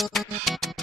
うん。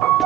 you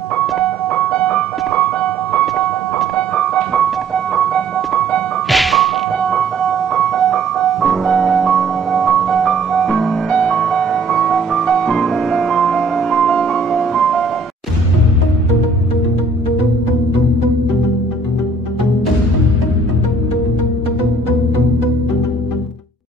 you.